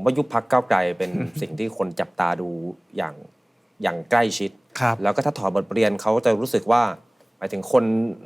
ผมว่ายุบพักก้าวไกลเป็นสิ่งที่คนจับตาดูอย่างอย่างใกล้ชิดครับแล้วก็ถ้าถอดบทเรียนเขาจะรู้สึกว่าหมายถึงคน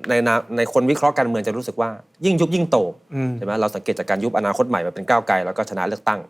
ในนาในคนวิเคราะห์การเมืองจะรู้สึกว่ายิ่งยุบยิ่งโตอืมใช่ไหมเราสังเกตจากการยุบอนาคตใหม่มาเป็นก้าวไกลแล้วก็ชนะเลือกตั้ง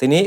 ทีนี้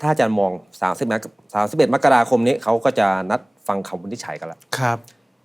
ถ้าอาจารย์มอง 30มก31 มกราคมนี้เขาก็จะนัดฟังคำวินิจฉัยกันแล้วครับ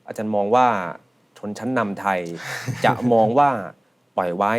อาจารย์มองว่าชนชั้นนำไทย จะมองว่าปล่อยไว้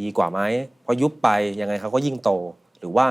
ดีกว่าไหมเพราะยุบไปยังไงเขาก็ยิ่งโตห รือว่า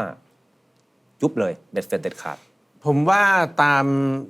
ยุบเลยเด็ดเสร็จเด็ดขาด ผมว่าตาม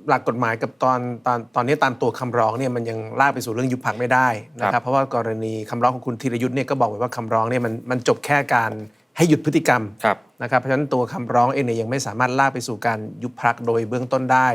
หลักกฎหมายกับตอนตอนตอนนี้ตามตัวคำร้องเนี่ยมันยังลากไปสู่เรื่องยุบพักไม่ได้นะคครัรับบ เพราะว่ากรณีคำร้องของคุณธีรยุทธ์เนี่ยก็บอกไว้ว่าคำร้องเนี่ยมันมันจบแค่การให้หยุดพฤติกรรม ครับ นะครับเพราะฉะนั้นตัวคำร้องเองเนี่ยยังไม่สามารถลากไปสู่การยุบพักโดยเบื้องต้นได้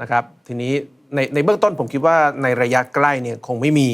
นะครับ ทีนี้ในในเบื้องต้นผมคิดว่าในระยะใกล้เนี่ยคงไม่มี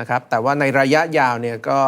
นะครับแต่ว่าในระยะยาวเนี่ยก็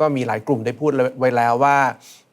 ก็มีหลายกลุ่มได้พูดไว้แล้วว่า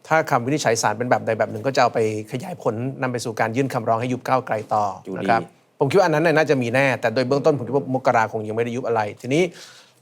ถ้าคำวินิจฉัยศาลเป็นแบบใดแบบหนึ่งก็จะเอาไปขยายผลนำไปสู่การยื่นคำร้องให้ยุบก้าวไกลต่ออยู่ดี นะครับผมคิดว่าอันนั้นน่ะน่าจะมีแน่ แต่โดยเบื้องต้นผมคิดว่ามกราคงยังไม่ได้ยุบอะไร ทีนี้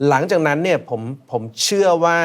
หลังจากนั้นเนี่ยผมผมเชื่อว่า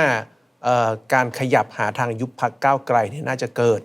เอ่อการขยับหาทางยุบพักก้าวไกลเนี่ยน่าจะเกิด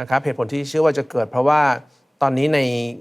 นะครับเหตุผลที่เชื่อว่าจะเกิด เพราะว่าตอนนี้ใน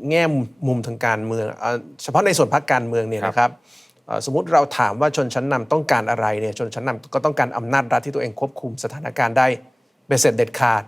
แง่มุมทางการเมืองเอ่อเฉพาะในส่วนพักการเมืองเนี่ยนะครับเอ่อสมมติเราถามว่าชนชั้นนำต้องการอะไรเนี่ยชนชั้นนำก็ต้องการอำนาจรัฐที่ตัวเองควบคุมสถานการณ์ได้ เบ็ดเสร็จเด็ดขาด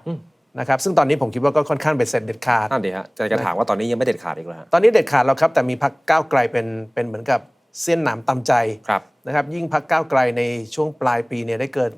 นะครับซึ่งตอนนี้ผมคิดว่าก็ค่อนข้างเบ็ดเสร็จเด็ดขาดนั่นดีฮะจะจะถามว่าตอนนี้ยังไม่เด็ดขาดอีกแล้วฮะตอนนี้เด็ดขาดแล้วครับแต่มีพักก้าวไกลเป็นเป็นเหมือนกับเส้นหนามตำใจครับนะครับยิ่งพักก้าวไกลในช่วงปลายปีเนี่ยได้เกิด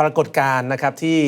ปรากฏการณ์นะครับที่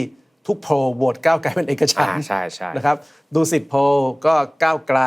ทุกโพลโหวตก้าวไกลเป็นเอกฉันอ่าท์ใช่ใช่นะครับดูสิบโพลก็ก้าวไกล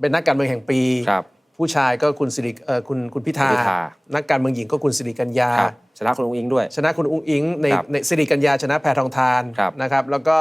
เป็นนักการเมืองแห่งปีครับผู้ชายก็คุณสิริเอ่อคุณคุณพิธาคุณพิธานักการเมืองหญิงก็คุณสิริกัญญาครับ ชนะคุณอุ้งอิงด้วย ชนะคุณอุ้งอิงในครับในสิริกัญญาชนะแพทองทานครับนะครับ แล้วก็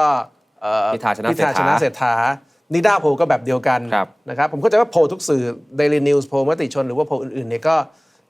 เอ่อพิธาชนะพิธาเศรษฐาชนะเศรษฐานิด้าโพลก็แบบเดียวกันครับนะครับ ผมเข้าใจว่าโพลทุกสื่อ Daily News โพลมติชนหรือว่าโพลอื่นๆเนี่ยก็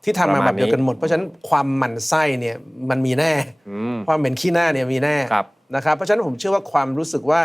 ที่ทำมาประมาณแบบเดียวกันนี้หมด เพราะฉะนั้นความหมั่นไส้เนี่ยมันมีแน่อืมความเหม็นขี้หน้าเนี่ยมีแน่ครับ นะครับ เพราะฉะนั้นผมเชื่อว่าความรู้สึกว่า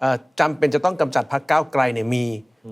เอ่อจำเป็นจะต้องกำจัดพรรคก้าวไกลเนี่ยมี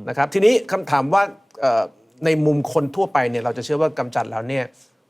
นะครับ ทีนี้คำถามว่าเอ่อในมุมคนทั่วไปเนี่ยเราจะเชื่อว่ากำจัดแล้วเนี่ย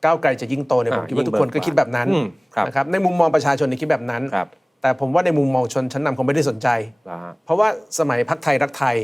ก้าวไกลจะยิ่งโตเนี่ยอ่าผมคิดว่าทุกคนยิ่งก็เบิกคิดแบบนั้นอืมครับนะครับในมุมมองประชาชนเนี่ยคิดแบบนั้นครับแต่ผมว่าในมุมมองชนชั้นนำเขาไม่ได้สนใจนะฮะเพราะว่าสมัยพรรคไทยรักไทย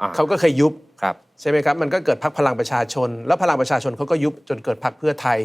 อ่าเขาก็เคยยุบครับใช่ไหมครับมันก็เกิดพรรคพลังประชาชน แล้วพลังประชาชนเขาก็ยุบจนเกิดพรรคเพื่อไทย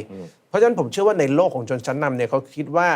เพราะฉะนั้นผมเชื่อว่าในโลกของชนชั้นนำเนี่ยเขาคิดว่า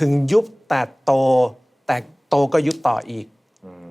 ถึงยุบแต่โตแต่โตก็ยุบต่ออีก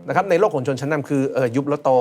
นะครับในโลกของชนชั้นนำคือเออยุบแล้วโต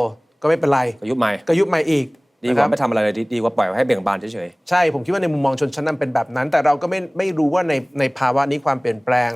ก็ไม่เป็นไรก็ยุบใหม่ก็ยุบใหม่อีก ดีกนะคว่ารับไม่ทำอะไรเลยดีดีกว่าปล่อยไว้ให้เบี่ยงบานเฉยใช่ผมคิดว่าในมุมมองชนชั้นนำเป็นแบบนั้น แต่เราก็ไม่ไม่รู้ว่าในในภาวะนี้ความเปลี่ยนแปลง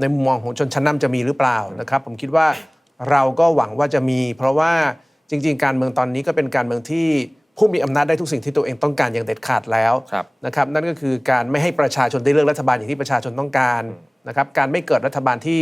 ในมุมมองของชนชั้นนำจะมีหรือเปล่านะครับ ผมคิดว่าเราก็หวังว่าจะมี เพราะว่าจริง ๆ การเมืองตอนนี้ก็เป็นการเมืองที่ผู้มีอำนาจได้ทุกสิ่งที่ตัวเองต้องการอย่างเด็ดขาดแล้วครับ นะครับนั่นก็คือการไม่ให้ประชาชนได้เลือกรัฐบาลอย่างที่ประชาชนต้องการนะครับการไม่เกิดรัฐบาลที่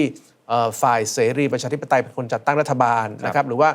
เอ่อฝ่ายเสรีประชาธิปไตยเป็นคนจัดตั้งรัฐบาลนะครับหรือว่า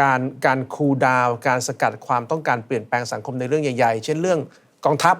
การการคูลดาวน์การสกัดความต้องการเปลี่ยนแปลงสังคมในเรื่องใหญ่ๆ เช่นเรื่องกองทัพ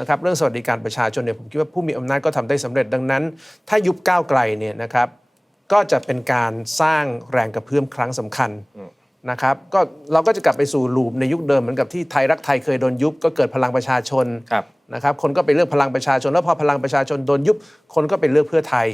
นะครับเรื่องสวัสดิการประชาชนเนี่ยผมคิดว่าผู้มีอำนาจก็ทำได้สำเร็จดังนั้น ถ้ายุบก้าวไกลเนี่ยนะครับก็จะเป็นการสร้างแรงกระเพื่อมครั้งสำคัญนะครับก็เราก็จะกลับไปสู่ลูปในยุคเดิมเหมือนกับที่ไทยรักไทยเคยโดนยุบก็เกิดพลังประชาชนครับนะครับคนก็ไปเลือกพลังประชาชน แล้วพอพลังประชาชนโดนยุบคนก็ไปเลือกเพื่อไทย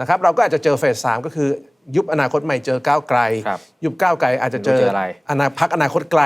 นะครับเราก็อาจจะเจอเฟสสามก็คือ ยุบอนาคตใหม่เจอก้าวไกล ครับยุบก้าวไกลอาจจะเจอไม่รู้เจออะไรอนาพักอนาคตไกล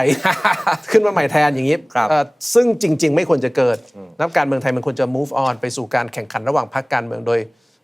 ขึ้นมาใหม่แทนอย่างนี้ครับเอ่อซึ่งจริง ๆ ไม่ควรจะเกิดนักการเมืองไทยมันควรจะ move on ไปสู่การแข่งขันระหว่างพรรคการเมืองโดย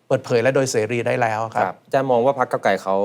เปิดเผยและโดยเสรีได้แล้วคๆรับอาจารย์มองว่าพรรคก้าวไกลเขา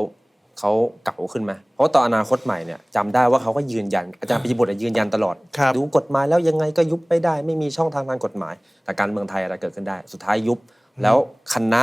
เขาเก่าขึ้นไหมเพราะตอนอนาคตใหม่เนี่ยจำได้ว่าเขาก็ยืนยันอาจารย์ปิยบุตรอะยืนยันตลอด ครับ ดูกฎหมายแล้วยังไงก็ยุบไม่ได้ ไม่มีช่องทางทางกฎหมาย แต่การเมืองไทยอะไรเกิดขึ้นได้ สุดท้ายยุบ แล้วคณะ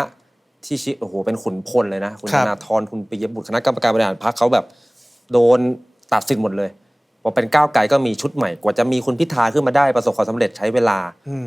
ที่ชิโอ้โหเป็นขุนพลเลยนะ คุณครัธบ นาธรคุณปิยบุตรคณะกรรมการบริหารพรรคเขาแบบ โดนตัดสิทธิ์หมดเลยพอเป็นก้าวไกลก็มีชุดใหม่กว่าจะมีคุณพิธาขึ้นมาได้ประสบความสำเร็จใช้เวลา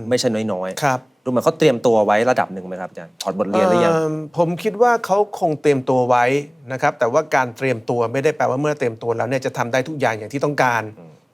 ไม่ใช่น้อยๆครับดูเหมือนเขาเตรียมตัวไว้ระดับหนึ่งไหมครับอาจารย์ถอดบทเรียนหรือยัง เอิ่มผมคิดว่าเขาคงเตรียมตัวไว้นะครับ แต่ว่าการเตรียมตัวไม่ได้แปลว่าเมื่อเตรียมตัวแล้วเนี่ยจะทำได้ทุกอย่างอย่างที่ต้องการ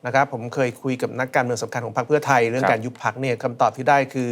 นะครับผมเคยคุยกับนักการเมืองสำคัญของพรรคเพื่อไทย เรื่องครับ การยุบพรรคเนี่ยคำตอบที่ได้คือ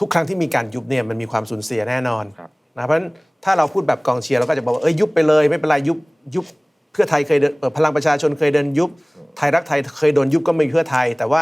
ทุกครั้งที่มีการยุบเนี่ยมันมีความสูญเสียแน่นอน ครับ นะเพราะฉะนั้นถ้าเราพูดแบบกองเชียร์เราก็จะบอกว่าเอ้ยยุบไปเลยไม่เป็นไรยุบยุบเพื่อไทยเคยเดินเอ่อพลังประชาชนเคยเดินยุบไทยรักไทยเคยโดนยุบก็ไม่มีเพื่อไทย แต่ว่า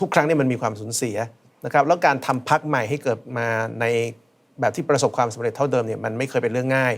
ทุกครั้งเนี่ยมันมีความสูญเสียนะครับแล้วการทำพักใหม่ให้เกิดมาในแบบที่ประสบความสำเร็จเท่าเดิมเนี่ยมันไม่เคยเป็นเรื่องง่าย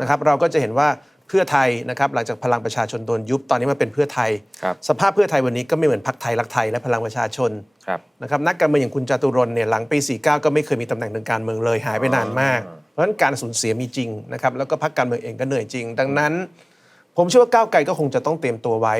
นะครับเราก็จะเห็นว่าเพื่อไทยนะครับหลังจากพลังประชาชนโดนยุบตอนนี้มาเป็นเพื่อไทยครับสภาพเพื่อไทยวันนี้ก็ไม่เหมือนพรรคไทยรักไทยและพลังประชาชนครับนะครับนักการเมืองอย่างคุณจตุรนต์เนี่ยหลังปี49ก็ไม่เคยมีตำแหน่งทางการเมืองเลยหายไปนานมาก เพราะฉะนั้นการสูญเสียมีจริงนะครับแล้วก็พรรคการเมืองเองก็เหนื่อยจริง ดังนั้น ผมเชื่อว่าก้าวไกลก็คงจะต้องเตรียมตัวไว้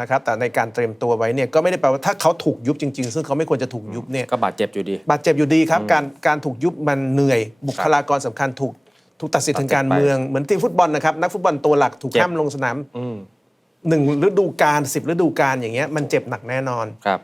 นะครับแต่ในการเตรียมตัวไว้เนี่ยก็ไม่ได้แปลว่าถ้าเขาถูกยุบจริง ๆ ซึ่งเขาไม่ควรจะถูกยุบเนี่ยก็บาดเจ็บอยู่ดี บาดเจ็บอยู่ดีครับการการถูกยุบมันเหนื่อย บุคลากรสำคัญถูกถูกตัดสิทธิ์ทางการเมืองเหมือนทีมฟุตบอลนะครับนักฟุตบอลตัวหลักถูกเจ็บห้ามลงสนามอืมหนึ่งฤดูกาลสิบฤดูกาลอย่างเงี้ยมันเจ็บหนักแน่นอนครับ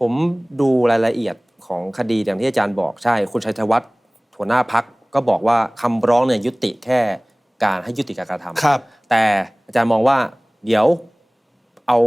ผมดูรายละเอียดของคดีอย่างที่อาจารย์บอกใช่ คุณชัยธวัฒน์หัวหน้าพัก ก็บอกว่าคำร้องเนี่ยยุติแค่การให้ยุติการกระทำครับ แต่อาจารย์มองว่าเดี๋ยวเอา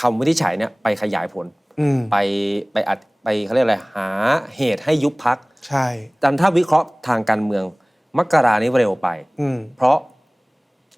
คำวินิจฉัยเนี่ยไปขยายผลอืมไปไปอัดไปเขาเรียกอะไรหาเหตุให้ยุบพักใช่ แต่ถ้าวิเคราะห์ทางการเมืองมกรานี้เร็วไป อืม เพราะ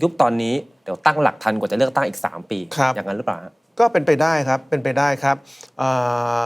ยุบตอนนี้เดี๋ยวตั้งหลักทันกว่าจะเลือกตั้งอีก 3 ปี ครับ อย่างนั้นหรือเปล่าฮะ ก็เป็นไปได้ครับ เป็นไปได้ครับเอ่อ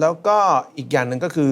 แล้วก็อีกอย่างหนึ่งก็คือ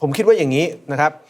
ผมคิดว่าอย่างนี้นะครับเอ่อ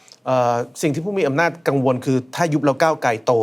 สิ่งที่ผู้มีอำนาจกังวลคือถ้ายุบแล้วก้าวไกลโต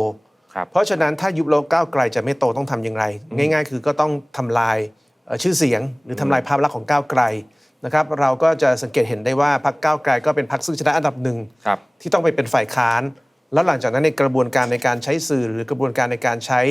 ครับเพราะฉะนั้นถ้ายุบแล้วก้าวไกลจะไม่โตต้องทำอย่างไรง่าย ๆ คือก็ต้องทำลายเอ่อชื่อเสียง หรือทำลายภาพลักษณ์ของก้าวไกลนะครับเราก็จะสังเกตเห็นได้ว่าพรรคก้าวไกลก็เป็นพรรคซึ่งชนะอันดับหนึ่งครับที่ต้องไปเป็นฝ่ายค้าน แล้วหลังจากนั้นในกระบวนการในการใช้สื่อ หรือกระบวนการในการใช้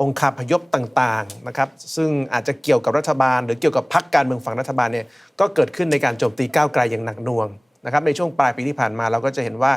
องค์คาพยพต่างๆนะครับซึ่งอาจจะเกี่ยวกับรัฐบาล หรือเกี่ยวกับพรรคการเมืองฝั่งรัฐบาลเนี่ยก็เกิดขึ้นในการโจมตีก้าวไกลอย่างหนักหน่วง นะครับในช่วงปลายปีที่ผ่านมาเราก็จะเห็นว่า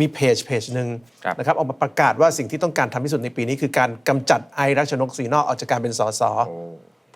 มีเพจเพจหนึ่งครับนะครับออกมาประกาศว่าสิ่งที่ต้องการทำที่สุดในปีนี้คือการกำจัดไอรัชนกศรีนอกออกจากการเป็นสสโอ้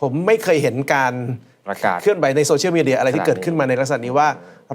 ผมไม่เคยเห็นการประกาศเคลื่อนไหวในโซเชียลมีเดียอะไรที่ขนาดนี้เกิดขึ้นมาในลักษณะนี้ว่า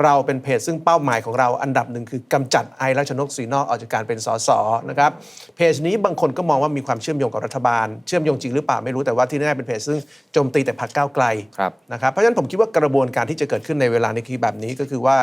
เราเป็นเพจซึ่งเป้าหมายของเราอันดับหนึ่งคือกำจัดไอรัชนกสีนอกออกจากการเป็นสสนะครับเพจนี้บางคนก็มองว่ามีความเชื่อมโยงกับรัฐบาล เชื่อมโยงจริงหรือเปล่าไม่รู้แต่ว่าที่แน่ๆเป็นเพจซึ่งโจมตีแต่พรรคก้าวไกลครับนะครับเพราะฉะนั้นผมคิดว่ากระบวนการที่จะเกิดขึ้นในเวลานี้คือแบบนี้ก็คือว่า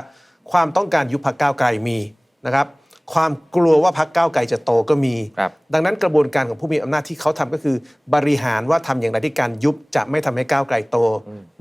ความต้องการยุบพรรคก้าวไกลมีนะครับความกลัวว่าพรรคก้าวไกลจะโตก็มีครับดังนั้นกระบวนการของผู้มีอำนาจที่เขาทำก็คือ บริหารว่าทำอย่างไรที่การยุบจะไม่ทำให้ก้าวไกลโต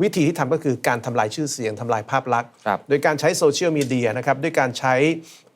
วิธีที่ทำก็คือการทำลายชื่อเสียงทำลายภาพลักษณ์ครับโดยการใช้โซเชียลมีเดียนะครับด้วยการใช้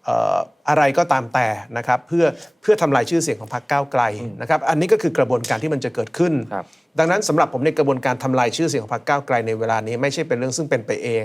เอ่ออะไรก็ตามแต่นะครับเพื่อเพื่อทำลายชื่อเสียงของพรรคก้าวไกลนะครับอันนี้ก็คือกระบวนการที่มันจะเกิดขึ้นครับ ดังนั้นสำหรับผมในกระบวนการทำลายชื่อเสียงของพรรคก้าวไกลในเวลานี้ไม่ใช่เป็นเรื่องซึ่งเป็นไปเอง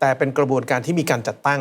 แต่เป็นกระบวนการที่มีการจัดตั้ง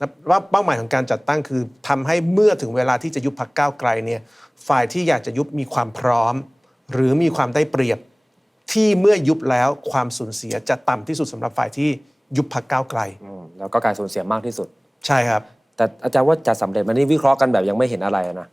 นะว่าเป้าหมายของการจัดตั้งคือทำให้เมื่อถึงเวลาที่จะยุบพรรคก้าวไกลเนี่ยฝ่ายที่อยากจะยุบมีความพร้อม หรือมีความได้เปรียบ ที่เมื่อยุบแล้วความสูญเสียจะต่ำที่สุดสำหรับฝ่ายที่ยุบพรรคก้าวไกลอืมแล้วก็การสูญเสียมากที่สุด ใช่ครับ แต่อาจารย์ว่าจะสำเร็จมันนี่วิเคราะห์กันแบบยังไม่เห็นอะไรนะ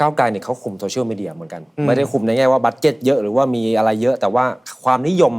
ก้าวไกลเนี่ยเขาคุมโซเชียลมีเดียเหมือนกัน ไม่ได้คุมในแง่ว่าบัตเจ็ตเยอะหรือว่ามีอะไรเยอะแต่ว่าความนิยม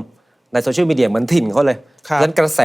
ในโซเชียลมีเดียเหมือนถิ่นเขาเลยครับฉะนั้นกระแส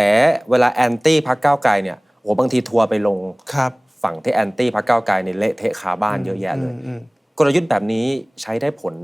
เวลาแอนตี้พักก้าวไกลเนี่ยโอ้บางทีทัวร์ไปลงครับฝั่งที่แอนตี้พักก้าวไกลในยเละเทะคาบ้านเยอะแยะเลยอืมกลยุทธ์แบบนี้ใช้ได้ผล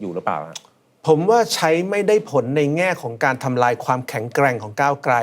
อยู่หรือเปล่าฮะ ผมว่าใช้ไม่ได้ผลในแง่ของการทำลายความแข็งแกร่งของก้าวไกล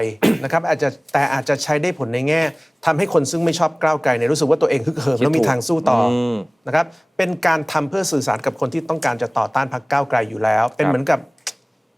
นะครับอาจจะแต่อาจจะใช้ได้ผลในแง่ทำให้คนซึ่งไม่ชอบก้าวไกลเนี่ยรู้สึกว่าตัวเองฮึกเหิมคิดแล้วมีถูกทางสู้ต่ออมนะครับเป็นการทำเพื่อสื่อสารกับคนที่ต้องการจะต่อต้านพรรคก้าวไกลอยู่แล้ว เป็นครับเหมือนกับ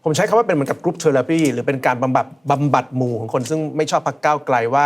ผมใช้คำว่าเป็นเหมือนกับกรุ๊ปเทอราปีหรือเป็นการบำบัดบำบัดหมู่ของคนซึ่งไม่ชอบพรรคก้าวไกลว่า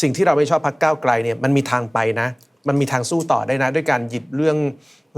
สิ่งที่เราไม่ชอบพรรคก้าวไกลเนี่ยมันมีทางไปนะ มันมีทางสู้ต่อได้นะด้วยการหยิบเรื่อง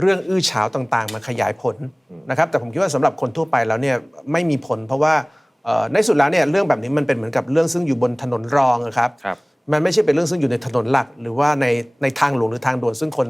เรื่องอื้อฉาวต่างๆ มาขยายผลนะครับแต่ผมคิดว่าสำหรับคนทั่วไปแล้วเนี่ยไม่มีผล เพราะว่าเอ่อในสุดแล้วเนี่ยเรื่องแบบนี้มันเป็นเหมือนกับเรื่องซึ่งอยู่บนถนนรองอะครับครับมันไม่ใช่เป็นเรื่องซึ่งอยู่ในถนนหลัก หรือว่าในในทางหลวงหรือทางด่วนซึ่งคน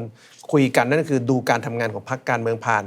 คุยกันนั่นคือดูการทำงานของพรรคการเมืองผ่าน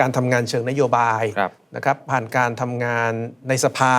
การทำงานเชิงนโยบายครับนะครับผ่านการทำงานในสภา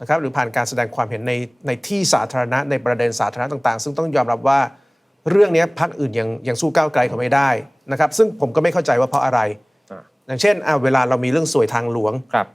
นะครับหรือผ่านการแสดงความเห็นในในที่สาธารณะในประเด็นสาธารณะต่างๆ ซึ่งต้องยอมรับว่า เรื่องนี้พรรคอื่นยังยังสู้ก้าวไกลเขาไม่ได้นะครับซึ่งผมก็ไม่เข้าใจว่าเพราะอะไรอ่าอย่างเช่นอะเวลาเรามีเรื่องสวยทางหลวงครับ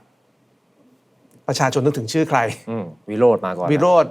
ประชาชนนึกถึงชื่อใครอืมวิโรธมาก่อนนะวิโรธ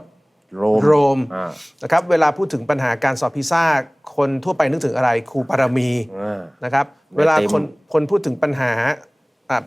โรมโรมอ่านะครับเวลาพูดถึงปัญหาการสอบพิซซ่าคนทั่วไปนึกถึงอะไรครูปารมีอ่านะครับไม่เวลาเต็มคนคนพูดถึงปัญหาอะ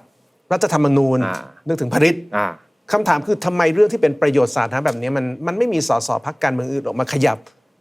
รัฐธรรมนูญอ่านึกถึงพริษอ่าคำถามคือทำไมเรื่องที่เป็นประโยชน์สาธารณะแบบนี้มันมันไม่มีสสพักการเมืองอื่นออกมาขยับ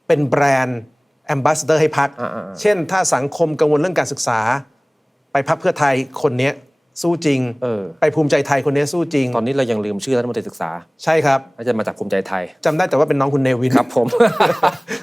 เป็นแบรนด์ แอมบาสเดอร์ให้พักอ่าอ่าอ่าเช่น ถ้าสังคมกังวลเรื่องการศึกษา ไปพักเพื่อไทยคนเนี้ยสู้จริง เออ ไปภูมิใจไทยคนเนี้ยสู้จริง ตอนนี้เรายังลืมชื่อรัฐมนตรีศึกษา ใช่ครับน่าจะมาจากภูมิใจไทยจำได้แต่ว่าเป็นน้องคุณเนวิน ครับผม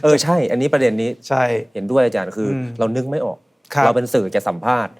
เออใช่ อันนี้ประเด็นนี้ใช่ เห็นด้วยอาจารย์คืออมเรานึกไม่ออก ครับเราเป็นสื่อจะสัมภาษณ์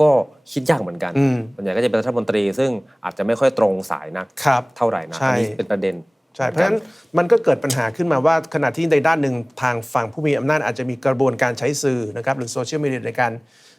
ก็คิดยากเหมือนกันอืม ส่วนใหญ่ก็จะเป็นรัฐมนตรี ซึ่งอาจจะไม่ค่อยตรงสายนัก ครับ เท่าไหร่นะใช่ อันนี้เป็นประเด็น ใช่เพราะฉะนั้นมันก็เกิดปัญหาขึ้นมาว่าขณะที่ในด้านหนึ่งทางฝั่งผู้มีอำนาจอาจจะมีกระบวนการใช้สื่อนะครับหรือโซเชียลมีเดียในการ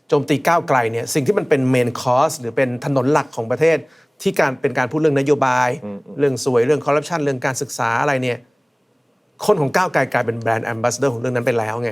โจมตีก้าวไกลเนี่ยสิ่งที่มันเป็นเมนคอสหรือเป็นถนนหลักของประเทศที่การเป็นการพูดเรื่องนโยบาย เรื่องสวยเรื่องคอร์รัปชันเรื่องการศึกษาอะไรเนี่ยคนของก้าวไกลกลายเป็นแบรนด์แอมบาสเดอร์ของเรื่องนั้นไปแล้วไง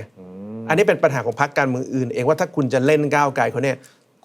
อันนี้เป็นปัญหาของพรรคการเมืองอื่น เองว่าถ้าคุณจะเล่นก้าวไกลเขาเนี่ย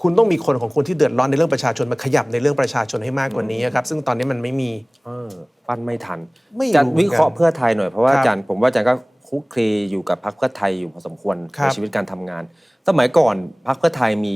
คุณต้องมีคนของคุณที่เดือดร้อนในเรื่องประชาชนมาขยับในเรื่องประชาชนให้มากกว่านี้ครับซึ่งตอนนี้มันไม่มี เออปั้นไม่ทันไม่รู้อาจารย์เหมือนกันวิเคราะห์เพื่อไทยหน่อยเพราะว่าครับอาจารย์ผมว่าอาจารย์ก็คลุกคลีอยู่กับพรรคเพื่อไทยอยู่พอสมควรครัในบชีวิตการทำงาน สมัยก่อนพรรคเพื่อไทยมี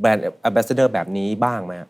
แบรนด์แอมบาสเดอร์แบบนี้บ้างไหมฮะ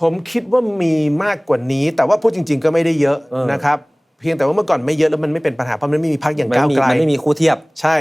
ผมคิดว่ามีมากกว่านี้ แต่ว่าพูดจริง ๆ ก็ไม่ได้เยอะเออนะครับ เพียงแต่ว่าเมื่อก่อนไม่เยอะแล้วมันไม่เป็นปัญหาเพราะมันไม่มีพักอย่างมันก้าวไม่มีไกลมันไม่มีคู่เทียบ ใช่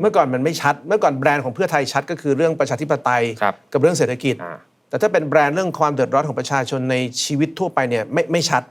เมื่อก่อนมันไม่ชัด เมื่อก่อนแบรนด์ของเพื่อไทยชัดก็คือเรื่องประชาธิปไตยครับกับเรื่องเศรษฐกิจอ่าแต่ถ้าเป็นแบรนด์เรื่องความเดือดร้อนของประชาชนในชีวิตทั่วไปเนี่ยไม่ไม่ชัด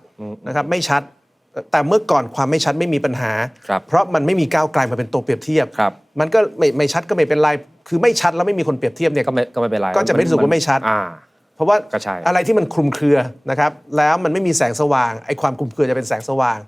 นะครับไม่ชัด แต่เมื่อก่อนความไม่ชัดไม่มีปัญหาครับเพราะมันไม่มีก้าวไกลมาเป็นตัวเปรียบเทียบครับมันก็ไม่ไม่ชัดก็ไม่เป็นไร คือไม่ชัดแล้วไม่มีคนเปรียบเทียบเนี่ยก็ไม่ก็ไม่เป็นไรก็จะไม่รู้สึกว่าไม่ชัดอ่า เพราะว่าก็ใช่ อะไรที่มันคลุมเครือนะครับแล้วมันไม่มีแสงสว่างไอ้ความคลุมเครือจะเป็นแสงสว่าง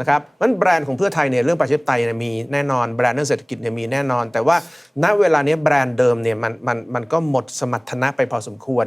นะครับมันแบรนด์ของเพื่อไทยเนี่ยเรื่องประชาธิปไตยเนี่ยมีแน่นอนแบรนด์เรื่องเศรษฐกิจเนี่ยมีแน่นอน แต่ว่าณเวลานี้แบรนด์เดิมเนี่ยมันมันมันก็หมดสมรรถนะไปพอสมควร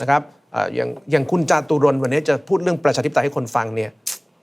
นะครับเอ่ออย่างอย่างคุณจาตุรนต์วันนี้จะพูดเรื่องประชาธิปไตยให้คนฟังเนี่ย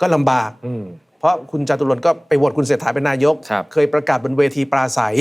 ก็ลำบากเพราะคุณจาตุรนต์ก็ไปโหวตคุณเศรษฐาเป็นนายกครับเคยประกาศบนเวทีปราศัย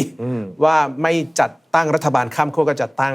ว่าไม่จัดตั้งรัฐบาลข้ามขั้วก็จัดตั้ง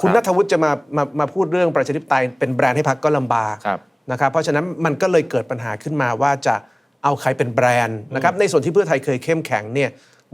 คุณครับนัทวุฒิจะมามามาพูดเรื่องประชาธิปไตยเป็นแบรนด์ให้พรรคก็ลำบากครับนะครับเพราะฉะนั้นมันก็เลยเกิดปัญหาขึ้นมาว่าจะเอาใครเป็นแบรนด์นะครับในส่วนที่เพื่อไทยเคยเข้มแข็งเนี่ย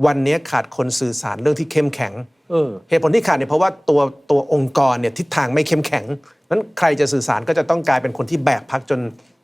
วันนี้ขาดคนสื่อสารเรื่องที่เข้มแข็งเออเหตุผลที่ขาดเนี่ยเพราะว่าตัวตัวองค์กรเนี่ยทิศทางไม่เข้มแข็งนั้นใครจะสื่อสารก็จะต้องกลายเป็นคนที่แบกพักจน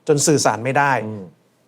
จนสื่อสารไม่ได้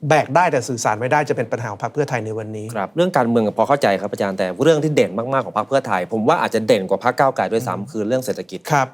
แบกได้แต่สื่อสารไม่ได้จะเป็นปัญหาของพรรคเพื่อไทยในวันนี้ ครับเรื่องการเมืองพอเข้าใจครับอาจารย์แต่เรื่องที่เด่นมากๆของพรรคเพื่อไทย ผมว่าอาจจะเด่นกว่าพรรคก้าวไกลด้วยซ้ำคือเรื่องเศรษฐกิจครับ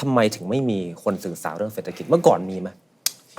ทำไมถึงไม่มีคนสื่อสารเรื่องเศรษฐกิจเมื่อก่อนมีไหม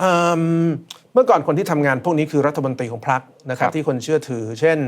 เอิ่มเมื่อก่อนคนที่ทำงานพวกนี้คือรัฐมนตรีของพรรคนะครับครับที่คนเชื่อถือ เช่น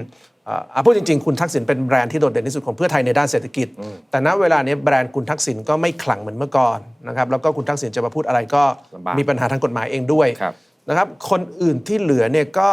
เอ่ออะพูดจริง ๆ คุณทักษิณเป็นแบรนด์ที่โดดเด่นที่สุดของเพื่อไทยในด้านเศรษฐกิจ แต่ณเวลานี้แบรนด์คุณทักษิณก็ไม่ขลังเหมือนเมื่อก่อนนะครับแล้วก็คุณทักษิณจะมาพูดอะไรก็ลำบาก มีปัญหาทางกฎหมายเองด้วย ครับ นะครับ คนอื่นที่เหลือเนี่ยก็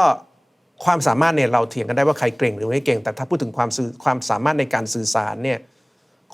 ความสามารถเนี่ยเราเถียงกันได้ว่าใครเก่งหรือไม่เก่ง แต่ถ้าพูดถึงความสื่อความสามารถในการสื่อสารเนี่ย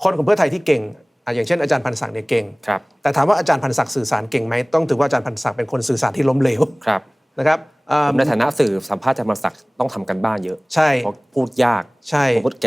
คนของเพื่อไทยที่เก่งอะอย่างเช่นอาจารย์พันศักดิ์เนี่ยเก่งครับแต่ถามว่าอาจารย์พันศักดิ์สื่อสารเก่งไหมต้องถือว่าอาจารย์พันศักดิ์เป็นคนสื่อสารที่ล้มเหลวครับนะครับเอิ่ผมมในฐานะสื่อสัมภาษณ์อาจารย์มรศักดิ์ต้องทำกันบ้านเยอะ ใช่เพราะพูดยากใช่ผมพูดแก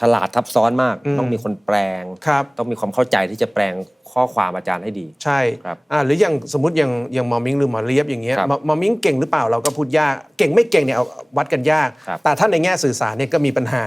ฉลาดทับซ้อนมากต้องมีคนแปลง ครับต้องมีความเข้าใจที่จะแปลงข้อความอาจารย์ให้ดี ใช่ครับอ่าหรืออย่างสมมติอย่างอย่างหมอมิงหรือหมอเลียบอย่างเงี้ยครับหมอหมอมิงเก่งหรือเปล่าเราก็พูดยากเก่งไม่เก่งเนี่ยเอาวัดกันยาก ครับแต่ถ้าในแง่สื่อสารเนี่ยก็มีปัญหา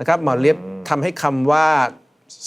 นะครับหมอเลียบทำให้คำว่า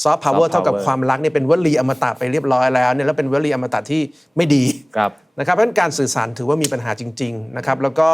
ซอฟต์พาวเวอ soft ร์เท่ากับ power ความรักเนี่ยเป็นวลีอมตะไปเรียบร้อยแล้วเนี่ยแล้วเป็นวลีอมตะที่ไม่ดี ครับ นะครับเพราะฉะนั้นการสื่อสารถือว่ามีปัญหาจริงๆนะครับแล้วก็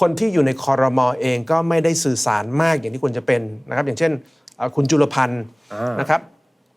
คนที่อยู่ในคอรมอเองก็ไม่ได้สื่อสารมากอย่างที่ควรจะเป็นนะครับอย่างเช่นเอ่อคุณจุลพันธ์อ่านนะครับ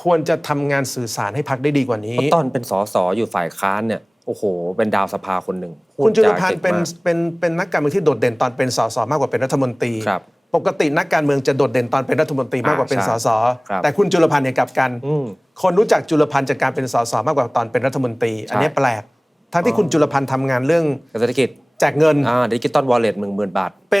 ควรจะทำงานสื่อสารให้พักได้ดีกว่านี้เพราะตอนเป็นสสอยู่ฝ่ายค้านเนี่ยโอ้โห เป็นดาวสภาคนหนึ่งพูดคุณจุลพันจาธ์ก่งเป็นมากเป็นเป็นนักการเมืองที่โดดเด่นตอนเป็นสสมากกว่าเป็นรัฐมนตรีครับปกตินักการเมืองจะโดดเด่นตอนเป็นรัฐมนตรีมากกว่าเป็นอ่าสใช่สครับแต่คุณจุลพันธ์เนี่ยกลับกันอืมคนรู้จักจุลพันธ์จากการเป็นสสมากกว่าตอนเป็นรัฐมนตรี อันนี้ใช่แปลก ทั้งที่คุณจุลพันธ์ทำงานเรื่องเศรษฐกิจแจกเงินอ่าดิจิตอลวอลเล็ตหนึ่งหมื่นบาท เป็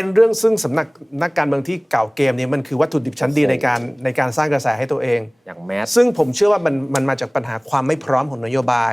นเรื่องซึ่งสำนักนักการเมืองที่เก่าเกมเนี่ยมันคือวัตถุดิบชั้นดีโอ้โหในการในการสร้างกระแสให้ตัวเอง อย่างแมสซึ่งผมเชื่อว่ามันมันมาจากปัญหาความไม่พร้อมของนโยบาย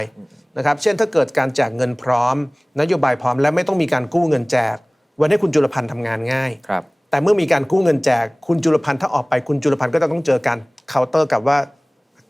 นะครับเช่นถ้าเกิดการแจกเงินพร้อม นโยบายพร้อมและไม่ต้องมีการกู้เงินแจก วันนี้คุณจุลพันธ์ทำงานง่ายครับแต่เมื่อมีการกู้เงินแจก คุณจุลพันธ์ถ้าออกไปคุณจุลพันธ์ก็จะต้องเจอการเคาน์เตอร์กับว่า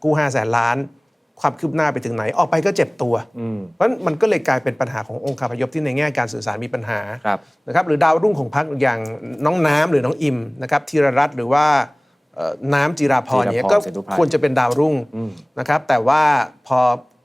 กู้5้าแสนล้าน ความคืบหน้าไปถึงไหนออกไปก็เจ็บตัว เพราะฉะนั้นมันก็เลยกลายเป็นปัญหาขององค์คาพยพที่ในแง่การสื่อสารมีปัญหาครับนะครับหรือดาวรุ่งของพรรคอย่างน้องน้ำหรือน้องอิมนะครับธีรรัตน์หรือว่าเอ่อน้ำจิราพรเนี่ยจิราพรก็เสรีไพรควรจะเป็นดาวรุ่งนะครับแต่ว่าพอ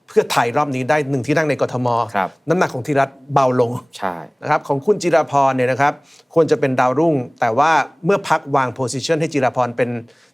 เพื่อไทยรอบนี้ได้หนึ่งที่นั่งในกทมครับน้ำหนักของธีรรัตน์เบาลงใช่นะครับของคุณจิราพรเนี่ยนะครับควรจะเป็นดาวรุ่ง แต่ว่าเมื่อพักวางโพสิชันให้จิราพรเป็น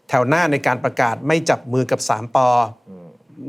แถวหน้าในการประกาศไม่จับมือกับ 3ปออ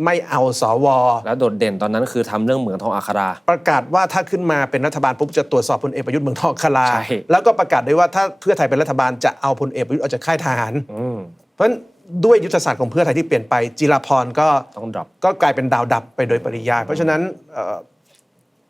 ไม่เอาสว แล้วโดดเด่นตอนนั้นคือทำเรื่องเหมืองทองอัครา ประกาศว่าถ้าขึ้นมาเป็นรัฐบาลปุ๊บจะตรวจสอบพลเอกประยุทธ์เมืองทองคลา ใช่ แล้วก็ประกาศด้วยว่าถ้าเพื่อไทยเป็นรัฐบาลจะเอาพลเอกประยุทธ์ออกจากค่ายทหาร อืมเพราะฉะนั้นด้วยยุทธศาสตร์ของเพื่อไทยที่เปลี่ยนไปจิราพรก็ต้องดรอป ก็กลายเป็นดาวดับไปโดยปริยาย เพราะฉะนั้นเอ่อ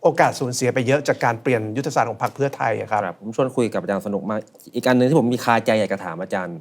โอกาสสูญเสียไปเยอะจากการเปลี่ยนยุทธศาสตร์ของพรรคเพื่อไทยอะครับ ครับผมชวนคุยกับอาจารย์สนุกมาก อีกอันหนึ่งที่ผมมีคาใจอยากจะถามอาจารย์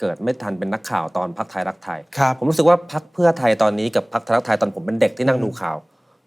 เกิดไม่ทันเป็นนักข่าวตอนพักไทยรักไทย ครับ ผมรู้สึกว่าพักเพื่อไทยตอนนี้กับพักไทยรักไทยตอนผมเป็นเด็กที่นั่งดูข่าว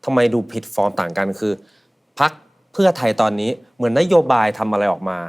ทำไมดูผิดฟอร์มต่างกันคือ พักเพื่อไทยตอนนี้เหมือนนโยบายทำอะไรออกมา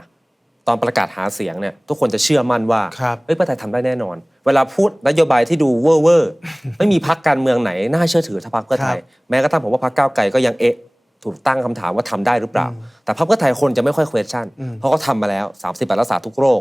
ตอนประกาศหาเสียงเนี่ยทุกคนจะเชื่อมั่นว่าครับ เฮ้ยเพื่อไทยทำได้แน่นอน เวลาพูดนโยบายที่ดูเวอร์เวอร์ ไม่มีพักการเมืองไหนน่าเชื่อถือเท่าพักเพื่อไทย แม้กระทั่งผมว่าพักก้าวไกลก็ยังเอะถูกตั้งคำถามว่าทำได้หรือเปล่า แต่พรรคเพื่อไทยคนจะไม่ค่อย question เพราะเขาทำมาแล้ว 30บาทรักษาทุกโรค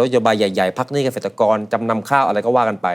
นโยบายใหญ่ๆพักหนี้เกษตรกรจำนำข้าวอะไรก็ว่ากันไป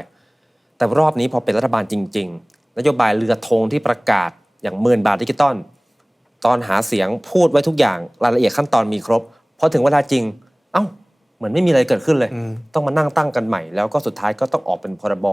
แต่รอบนี้พอเป็นรัฐบาลจริง ๆ นโยบายเรือธงที่ประกาศอย่างหมื่นบาทดิจิตอลตอนหาเสียงพูดไว้ทุกอย่างรายละเอียดขั้นตอนมีครบพอถึงเวลาจริง เอ้า เหมือนไม่มีอะไรเกิดขึ้นเลย ต้องมานั่งตั้งกันใหม่ แล้วก็สุดท้ายก็ต้องออกเป็นพรบ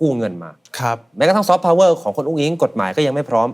กู้เงินมาครับแม้กระทั่งซอฟต์พาวเวอร์ของคนอุ้งอิงกฎหมายก็ยังไม่พร้อม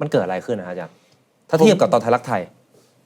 มันเกิดอะไรขึ้นนะฮะอาจารย์ถ้าเทียบกับตอนไทยรักไทย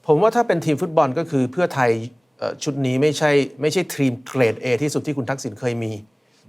ผมว่าถ้าเป็นทีมฟุตบอลก็คือเพื่อไทยเอ่อ ชุดนี้ไม่ใช่ไม่ใช่ทีมเกรด A ที่สุดที่คุณทักษิณเคยมี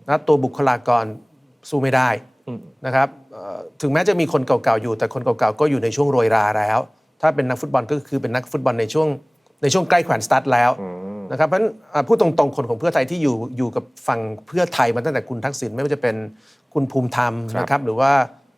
นะตัวบุคลากรสู้ไม่ได้นะครับเอ่อถึงแม้จะมีคนเก่าๆอยู่ แต่คนเก่าๆก็อยู่ในช่วงโรยราแล้ว ถ้าเป็นนักฟุตบอลก็คือเป็นนักฟุตบอลในช่วงในช่วงใกล้แขวนสตาร์ทแล้วนะครับเพราะฉะนั้นอ่าพูดตรงๆคนของเพื่อไทยที่อยู่อยู่กับฝั่งเพื่อไทยมาตั้งแต่คุณทักษิณไม่ว่าจะเป็นคุณภูมิธรรมครับนะครับหรือว่า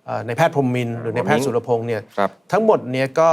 เอ่อในแพทย์พรหมมินทร์หรือในแพทย์สุรพงษ์เนี่ยครับทั้งหมดเนี่ยก็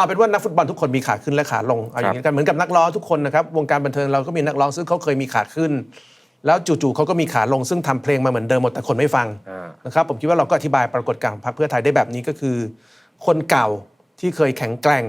เอาเป็นว่านักฟุตบอลทุกคนมีขาขึ้นและขาลงเอาอย่างนี้กันเหมือนกับนักร้องทุกคนนะครับวงการบันเทิงเราก็มีนักร้องซึ่งเขาเคยมีขาขึ้น แล้วจู่ๆเขาก็มีขาลงซึ่งทำเพลงมาเหมือนเดิมหมดแต่คนไม่ฟังอ่านะครับผมคิดว่าเราก็อธิบายปรากฏการณ์ของพรรคเพื่อไทยได้แบบนี้ก็คือ คนเก่าที่เคยแข็งแกร่ง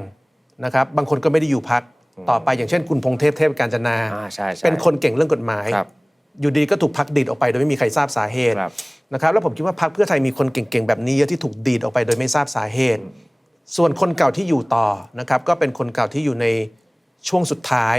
นะครับบางคนก็ไม่ได้อยู่พักต่อไปอย่างเช่น คุณพงเทพเทพการจนาอ่าใช่ใช่เป็นคนเก่งเรื่องกฎหมายครับอยู่ดีก็ถูกพักดีดออกไปโดยไม่มีใครทราบสาเหตุครับนะครับแล้วผมคิดว่าพรรคเพื่อไทยมีคนเก่งๆแบบนี้เยอะที่ถูกดีดออกไปโดยไม่ทราบสาเหตุ ส่วนคนเก่าที่อยู่ต่อนะครับก็เป็นคนเก่าที่อยู่ในช่วงสุดท้าย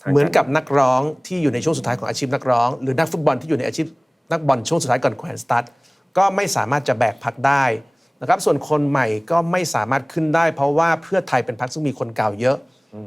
ทางการเหมือนกับนักร้องที่อยู่ในช่วงสุดท้ายของอาชีพนักร้อง หรือนักฟุตบอลที่อยู่ในอาชีพนักบอลช่วงสุดท้ายก่อนแขวนสตาร์ทก็ไม่สามารถจะแบกพักได้นะครับส่วนคนใหม่ก็ไม่สามารถขึ้นได้ เพราะว่าเพื่อไทยเป็นพรรคซึ่งมีคนเก่าเยอะ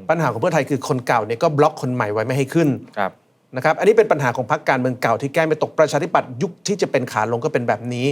ปัญหาของเพื่อไทยคือคนเก่าเนี่ยก็บล็อกคนใหม่ไว้ไม่ให้ขึ้นครับนะครับอันนี้เป็นปัญหาของพรรคการเมืองเก่าที่แก้ไม่ตกประชาธิปัตย์ยุคที่จะเป็นขาลงก็เป็นแบบนี้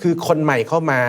คือคนใหม่เข้ามา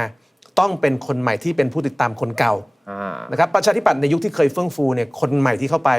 ต้องเป็นคนใหม่ที่เป็นผู้ติดตามคนเก่าอ่านะครับประชาธิปัตย์ในยุคที่เคยเฟื่องฟูเนี่ยคนใหม่ที่เข้าไป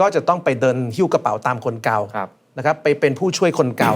ก็จะต้องไปเดินหิ้วกระเป๋าตามคนเก่าครับ นะครับไปเป็นผู้ช่วยคนเก่า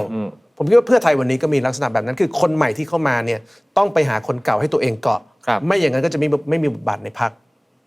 ผมคิดว่าเพื่อไทยวันนี้ก็มีลักษณะแบบนั้น คือคนใหม่ที่เข้ามาเนี่ยต้องไปหาคนเก่าให้ตัวเองเกาะ ครับ ไม่อย่างนั้นก็จะไม่ไม่มีบทบาทในพรรค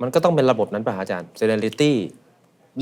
มันก็ต้องเป็นระบบนั้นป่ะอาจารย์ seniority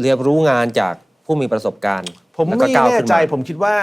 เรียนรู้งานจากผู้มีประสบการณ์ผมแล้วก็ไม่ก้าวแน่ขึ้นใจมาผมคิดว่า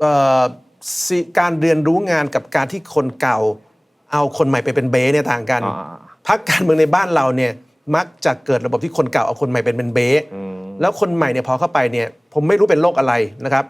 เอ่อสิการเรียนรู้งานกับการที่คนเก่า เอาคนใหม่ไปเป็นเบสเนี่ยต่างกันอ่าพักการเมืองในบ้านเราเนี่ยมักจะเกิดระบบที่คนเก่าเอาคนใหม่เป็นเป็นเบสแล้วคนใหม่เนี่ยพอเข้าไปเนี่ยผมไม่รู้เป็นโรคอะไรนะครับ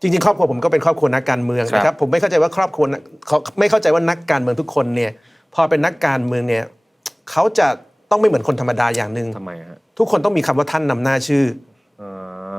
จริง ๆ ครอบครัวผมก็เป็นครอบครัวนักการเมืองนะคครัรับบผมไม่เข้าใจว่าครอบครัวนักเขาไม่เข้าใจว่านักการเมืองทุกคนเนี่ยพอเป็นนักการเมืองเนี่ยเขาจะต้องไม่เหมือนคนธรรมดาอย่างหนึ่งทำไมฮะทุกคนต้องมีคำว่าท่านนำหน้าชื่ออ่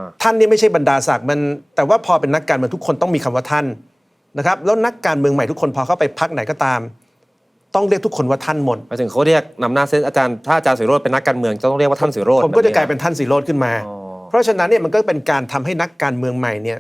าท่านนี่ไม่ใช่บรรดาศักดิ์มัน แต่ว่าพอเป็นนักการเมืองทุกคนต้องมีคำว่าท่าน นะครับแล้วนักการเมืองใหม่ทุกคนพอเข้าไปพักไหนก็ตาม ต้องเรียกทุกคนว่าท่านหมดหมายถึงเขาเรียกนำหน้าเซนอาจารย์ถ้าอาจารย์สิโรจน์เป็นนักการเมืองจะต้องเรียกว่าท่านสิโรจน์ผมก็จะแบบกลายเป็นท่านสีโรดขึ้นมา อ๋อเพราะฉะนั้นเนี่ยมันก็เป็นการทำให้นักการเมืองใหม่เนี่ย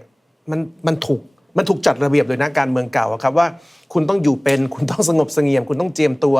มันมันถูกมันถูกจัดระเบียบโดยนักการเมืองเก่าอะครับว่า คุณต้องอยู่เป็นคุณต้องสงบเสงี่ยม คุณต้องเจียมตัว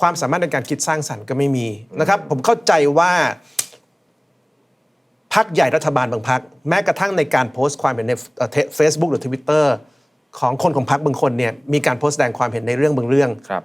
ความสามารถในการคิดสร้างสรรค์ก็ไม่มีนะครับ ผมเข้าใจว่าพักใหญ่รัฐบาลบางพัก แม้กระทั่งในการโพสต์ความเห็นในเฟซบุ๊กหรือทวิตเตอร์ ของคนของพักบางคนเนี่ยมีการโพสต์แสดงความเห็นในเรื่องบางเรื่อง ครับ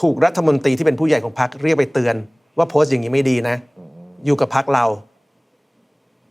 ถูกรัฐมนตรีที่เป็นผู้ใหญ่ของพักเรียกไปเตือน ว่าโพสต์อย่างนี้ไม่ดีนะ อยู่กับพักเรา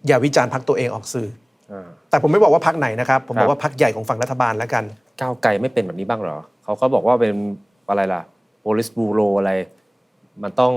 อย่าวิจารณ์พักตัวเองออกสื่อ อ่า แต่ผมไม่บอกว่าพักไหนนะครับ ผมครับบอกว่าพักใหญ่ของฝั่งรัฐบาลแล้วกัน ก้าวไกลไม่เป็นแบบนี้บ้างเหรอ เขาก็บอกว่าเป็นอะไรล่ะ police bureau อะไร มันต้อง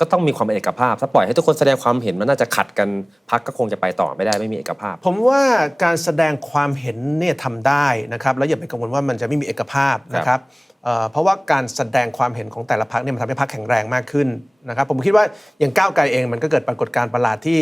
ก็ต้องมีความเป็นเอกภาพ ถ้าปล่อยให้ทุกคนแสดงความเห็นมันน่าจะขัดกันพักก็คงจะไปต่อไม่ได้ไม่มีเอกภาพ ผมว่าการแสดงความเห็นเนี่ยทำได้นะครับแล้วอย่าไปกังวลว่ามันจะไม่มีเอกภาพนะครับเอ่อเพราะว่าการแสดงความเห็นของแต่ละพักเนี่ยมันทำให้พักแข็งแรงมากขึ้นนะครับผมคิดว่าอย่างก้าวไกลเองมันก็เกิดปรากฏการณ์ประหลาดที่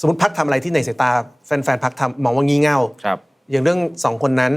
สมมติพักทำอะไรที่ในสายตาแฟนๆพักทำมองว่างี่เง่าครับอย่างเรื่องสองคนนั้น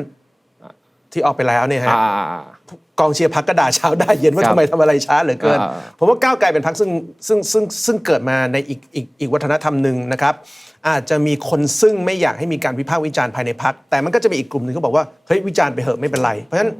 ที่ออกไปแล้วเนี่ยฮะอ่าอ่าอ่า กองเชียร์พักก็ด่าเช้าได้เย็นว่าครับทำไมทำอะไรช้าเหลือเกินอ่าผมว่าก้าวไกลเป็นพักซึ่งซึ่งซึ่งซึ่งเกิดมาในอีกอีกอีกวัฒนธรรมหนึ่งนะครับ อาจจะมีคนซึ่งไม่อยากให้มีการวิพากษ์วิจารณ์ภายในพักแต่มันก็จะมีอีกกลุ่มหนึ่งเขาบอกว่าเฮ้ยวิจารณ์ไปเหอะไม่เป็นไร เพราะฉะนั้น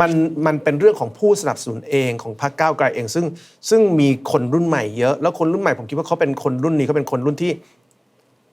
มันมันเป็นเรื่องของผู้สนับสนุนเองของพรรคก้าวไกลเอง ซึ่งซึ่งมีคนรุ่นใหม่เยอะ แล้วคนรุ่นใหม่ผมคิดว่าเขาเป็นคนรุ่นนี้เขาเป็นคนรุ่นที่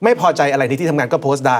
ไม่พอใจอะไรในที่ทำงานก็โพสต์ด่า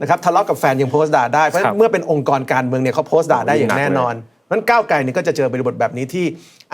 นะครับทะเลาะกับแฟนยังโพสต์ด่าได้เพราะฉะครันั้นบเมื่อเป็นองค์กรการเมืองเนี่ยเขาโพสต์ด่าได้อย่างแน่นอน นั้นก้าวไกลนี่ก็จะเจอบริบทแบบนี้ที่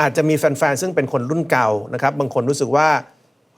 อาจจะมีแฟนๆซึ่งเป็นคนรุ่นเก่านะครับบางคนรู้สึกว่า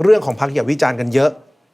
เรื่องของพรรคอย่าวิจารณ์กันเยอะ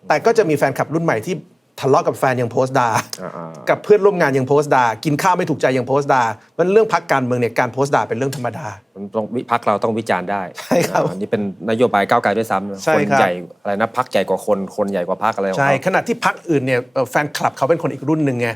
แต่ก็จะมีแฟนคลับรุ่นใหม่ที่ทะเลาะกับแฟนยังโพสต์ด่าอ่ากับเพื่อนร่วมงานยังโพสต์ด่ากินข้าวไม่ถูกใจยังโพสต์ด่ามันเรื่องพรรคการเมืองเนี่ยการโพสต์ด่าเป็นเรื่องธรรมดามันต้องวิพักเราต้องวิจารณ์ได้ใช่ครับอ่าอันนี้เป็นนโยบายก้าวไกลด้วยซ้ำใช่คนครับใหญ่อะไรนะพักใหญ่กว่าคนคนใหญ่กว่าพักอะไรของใช่เขาขณะที่พักอื่นเนี่ยเอ่อแฟนคลับเขาเป็นคนอีกรุ่นหนึ่งไง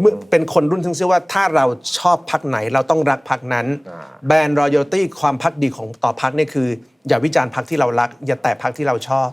เมื่อเป็นคนรุ่นซึ่งเชื่อว่าถ้าเราชอบพักไหนเราต้องรักพักนั้นอ่าแบรนด์รอยัลตี้ความพักดีของต่อพักเนี่ยคือ อย่าวิจารณ์พักที่เรารัก อย่าแตะพักที่เราชอบ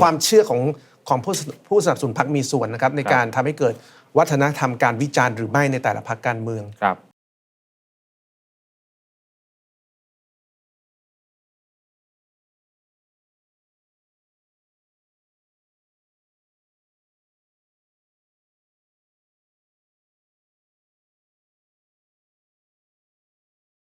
ความเชื่อของของผู้สผู้สนับสนุนพักมีส่วนนะครับในการทำให้เกิดวัฒนธรรมการวิจารณ์หรือไม่ในแต่ละพักการเมืองครับ